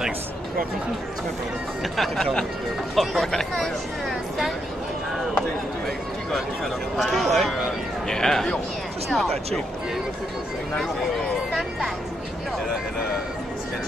Thanks. Well, you can, it's my brother. I can tell him what to do. All right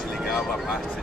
længere op og bare til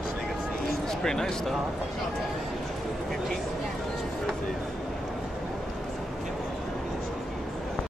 It's pretty nice though. Okay.